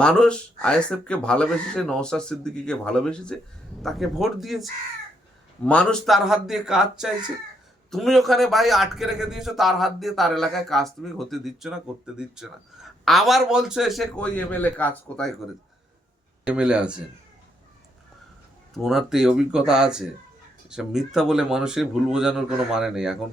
মানুষ আইএসএফকে ভালোবেসেছে নওসাদ সিদ্দিকিকে ভালোবেসেছে, তাকে ভোট দিয়েছে। মানুষ তার হাত দিয়ে কাজ চাইছে। তুমি ওখানে ভাই আটকে রেখে দিয়েছ, তার হাত দিয়ে তার এলাকায় কাজ তুমি হতে দিচ্ছ না, করতে দিচ্ছ না। আবার বলছো এসে কই এমএলএ কাজ কোথায় করে? এমএলএ আছেন তো ওনার তো এই অভিজ্ঞতা আছে। সব মিথ্যা বলে মানুষের ভুল বোঝানোর কোনো মানে নেই। এখন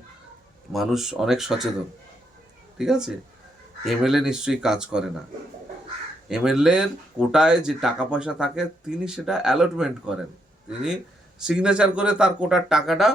মানুষ অনেক সচেতন। ঠিক আছে? এমএলএ নিশ্চয়ই কাজ করে না। এমএলএর কোটায় যে টাকা পয়সা থাকে, তিনি সেটা অ্যালটমেন্ট করেন। তিনি সিগনেচার করে তার কোটার টাকাটা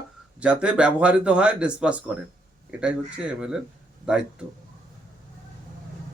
যাতে ব্যবহৃত হয় ডিসপাস করেন। এটাই হচ্ছে এমএলএর দায়িত্ব।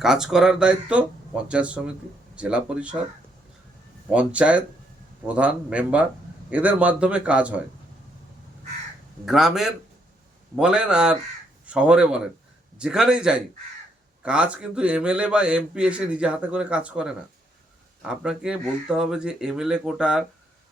কাজ করার দায়িত্ব পঞ্চায়েত সমিতি, জেলা পরিষদ, পঞ্চায়েত প্রধান মেম্বার এদের মাধ্যমে কাজ হয়। গ্রামের বলেন আর শহরে বলেন, যেখানেই যাই কাজ কিন্তু এমএলএ বা এমপি এসে নিজে হাতে করে কাজ করে না। আপনাকে বলতে হবে যে এমএলএ কোটার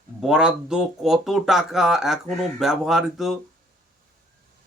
বরাদ্দ কত টাকা এখনও ব্যবহৃত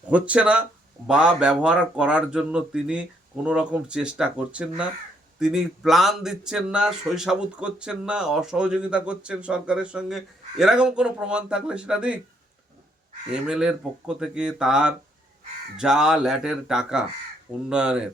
হচ্ছে না বা ব্যবহার করার জন্য তিনি কোনো রকম চেষ্টা করছেন না। তিনি প্ল্যান দিচ্ছেন না, শৈশাবুত করছেন না, অসহযোগিতা করছেন সরকারের সঙ্গে। এরকম কোনো প্রমাণ থাকলে সেটা দিক। এমএলএর পক্ষ থেকে তার যা ল্যাটের টাকা উন্নয়নের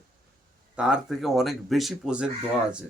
তার থেকে অনেক বেশি প্রজেক্ট দেওয়া আছে।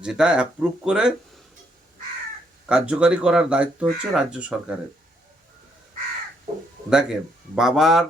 যেটা অ্যাপ্রুভ করে কার্যকারী করার দায়িত্ব হচ্ছে রাজ্য সরকারের। দেখেন বাবার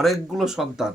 অনেকগুলো সন্তান।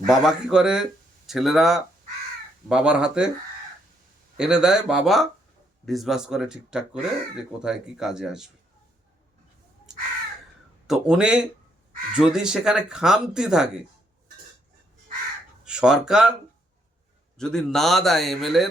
বাবা কি করে? ছেলেরা বাবার হাতে এনে দেয়, বাবা ডিসবাস করে ঠিকঠাক করে যে কোথায় কি কাজে আসবে। তো উনি যদি সেখানে খামতি থাকে সরকার যদি না দেয় এমএলএ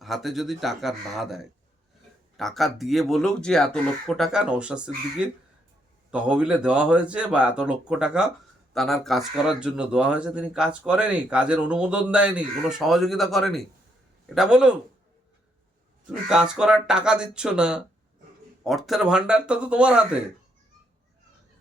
হাতে যদি টাকা না দেয়, টাকা দিয়ে বলুক যে এত লক্ষ টাকা নৌশাদ সিদ্দিকির তহবিলে দেওয়া হয়েছে বা এত লক্ষ টাকা তানার কাজ করার জন্য দেওয়া হয়েছে, তিনি কাজ করেনি, কাজের অনুমোদন দেয়নি, কোনো সহযোগিতা করেনি। এটা বলুক তুমি কাজ করার টাকা দিচ্ছ না, অর্থের ভান্ডারটা তো তোমার হাতে।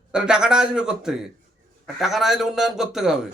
তাহলে টাকাটা আসবে কোথেকে আর টাকা না এলে উন্নয়ন করতে হবে।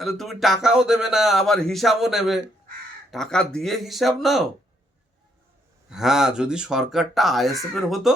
তাহলে তুমি টাকাও দেবে না, আবার হিসাবও নেবে। টাকা দিয়ে হিসাব নাও। হ্যাঁ যদি সরকারটা আইএসএফ এর হতো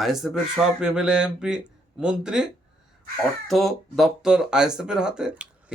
আইএসএফ এর সব এমএলএ, এমপি, মন্ত্রী, অর্থ দপ্তর আইএসএফ এর হাতে,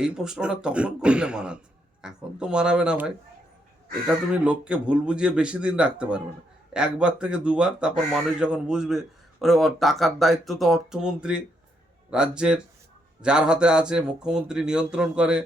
এই প্রশ্নটা তখন করলে মানাত। এখন তো মানাবে না ভাই। এটা তুমি লোককে ভুল বুঝিয়ে বেশি দিন রাখতে পারবে না। একবার থেকে দুবার, তারপর মানুষ যখন বুঝবে, ওরে টাকার দায়িত্ব তো অর্থমন্ত্রী, রাজ্যের যার হাতে আছে মুখ্যমন্ত্রী নিয়ন্ত্রণ করে,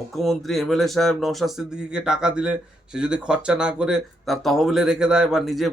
মুখ্যমন্ত্রী এমএলএ সাহেব নৌশাদ সিদ্দিকিকে টাকা দিলে, সে যদি খরচা না করে তার তহবিলে রেখে দেয় বা নিজে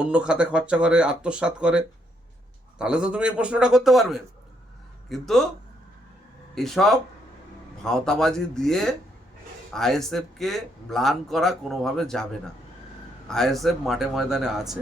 অন্য খাতে খরচা করে, আত্মসাৎ করে, তাহলে তো তুমি এই প্রশ্নটা করতে পারবে। কিন্তু এসব ভাওতাবাজি দিয়ে আইএসএফকে ম্লান করা কোনোভাবে যাবে না। আইএসএফ মাঠে ময়দানে আছে।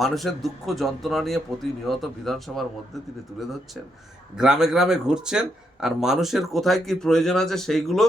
মানুষের দুঃখ যন্ত্রণা নিয়ে প্রতিনিয়ত বিধানসভার মধ্যে তিনি তুলে ধরছেন, গ্রামে গ্রামে ঘুরছেন, আর মানুষের কোথায় কি প্রয়োজন আছে সেইগুলো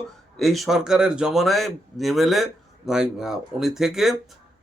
এই সরকারের জমানায় এমএলএ উনি থেকে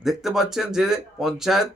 দেখতে পাচ্ছেন যে পঞ্চায়েত,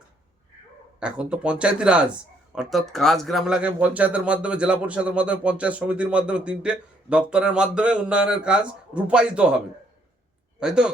এখন তো পঞ্চায়েতি রাজ, অর্থাৎ কাজ গ্রাম এলাকায় পঞ্চায়েতের মাধ্যমে, জেলা পরিষদের মাধ্যমে, পঞ্চায়েত সমিতির মাধ্যমে, তিনটে দপ্তরের মাধ্যমে উন্নয়নের কাজ রূপায়িত হবে, তাই তো?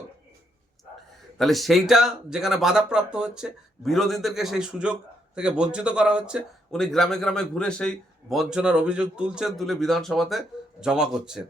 তাহলে সেইটা যেখানে বাধাপ্রাপ্ত হচ্ছে বিরোধীদেরকে সেই সুযোগ থেকে বঞ্চিত করা হচ্ছে। উনি গ্রামে গ্রামে ঘুরে সেই বঞ্চনার অভিযোগ তুলছেন, তুলে বিধানসভাতে জমা করছেন।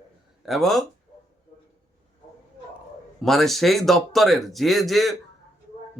এবং মানে সেই দপ্তরের যে যে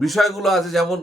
বিষয়গুলো আছে, যেমন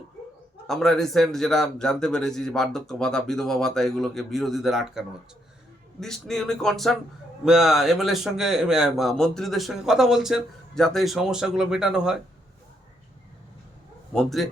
আমরা রিসেন্ট যেটা জানতে পেরেছি যে বার্ধক্য ভাতা, বিধবা ভাতা, এগুলোকে বিরোধীদের আটকানো হচ্ছে। দিস নিয়ে উনি কনসার্ন এমএলএর সঙ্গে মন্ত্রীদের সঙ্গে কথা বলছেন, যাতে এই সমস্যাগুলো মেটানো হয়। মন্ত্রী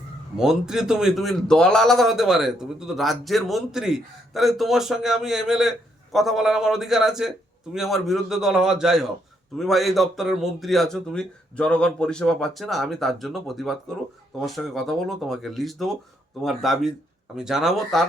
মন্ত্রী তুমি তুমি দল আলাদা হতে পারে, তুমি তো রাজ্যের মন্ত্রী। তাহলে তোমার সঙ্গে আমি এমএলএ কথা বলার আমার অধিকার আছে, তুমি আমার বিরুদ্ধে দল হওয়ার যাই হোক। তুমি ভাই এই দপ্তরের মন্ত্রী আছো, তুমি জনগণ পরিষেবা পাচ্ছে না, আমি তার জন্য প্রতিবাদ করব। তোমার সঙ্গে কথা বলব, তোমাকে লিস্ট দেবো, তোমার দাবি আমি জানাব, তার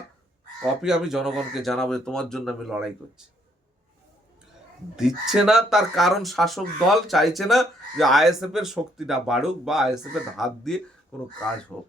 কপি আমি জনগণকে জানাব তোমার জন্য আমি লড়াই করছি। দিচ্ছে না, তার কারণ শাসক দল চাইছে না যে আইএসএফ এর শক্তিটা বাড়ুক বা আইএসএফ এর হাত দিয়ে কোনো কাজ হোক।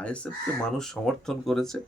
আইএসএফ কে মানুষ সমর্থন করেছে।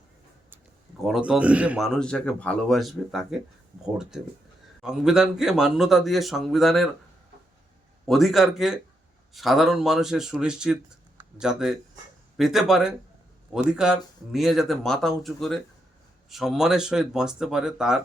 গণতন্ত্রে মানুষ যাকে ভালোবাসবে তাকে ভোট দেবে। সংবিধানকে মান্যতা দিয়ে সংবিধানের অধিকারকে সাধারণ মানুষের সুনিশ্চিত যাতে পেতে পারে, অধিকার নিয়ে যাতে মাথা উঁচু করে সম্মানের সহিত বাঁচতে পারে, তার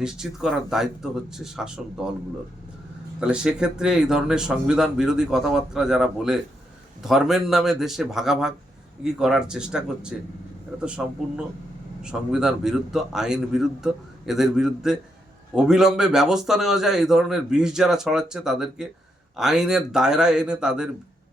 নিশ্চিত করার দায়িত্ব হচ্ছে শাসক দলগুলোর। তাহলে সেক্ষেত্রে এই ধরনের সংবিধান বিরোধী কথাবার্তা যারা বলে, ধর্মের নামে দেশে ভাগাভাগি করার চেষ্টা করছে, এটা তো সম্পূর্ণ সংবিধান বিরুদ্ধ, আইন বিরুদ্ধ। এদের বিরুদ্ধে অবিলম্বে ব্যবস্থা নেওয়া যায়। এই ধরনের বিষ যারা ছড়াচ্ছে, তাদেরকে আইনের দায়রা এনে তাদের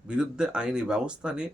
বিরুদ্ধে আইনি ব্যবস্থা নিয়ে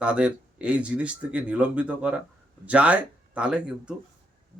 তাদের এই জিনিস থেকে নিলম্বিত করা যায়। তাহলে কিন্তু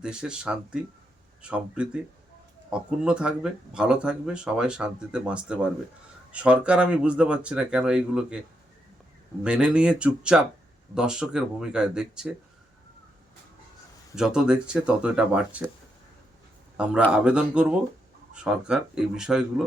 দেশের শান্তি, সম্প্রীতি অক্ষুণ্ণ থাকবে, ভালো থাকবে, সবাই শান্তিতে বাঁচতে পারবে। সরকার আমি বুঝতে পারছি না কেন এইগুলোকে মেনে নিয়ে চুপচাপ দর্শকের ভূমিকায় দেখছে। যত দেখছে, তত এটা বাড়ছে। আমরা আবেদন করব, সরকার এই বিষয়গুলো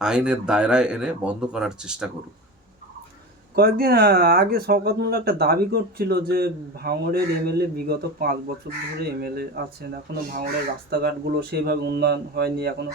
আইনের দায়রায় এনে বন্ধ করার চেষ্টা করুক। কয়েকদিন আগে শওকত মোল্লা একটা দাবি করছিল যে ভাঙড়ের এমএলএ বিগত পাঁচ বছর ধরে এমএলএ আছেন। এখনও ভাঙড়ের রাস্তাঘাটগুলো সেইভাবে উন্নয়ন হয়নি, এখনও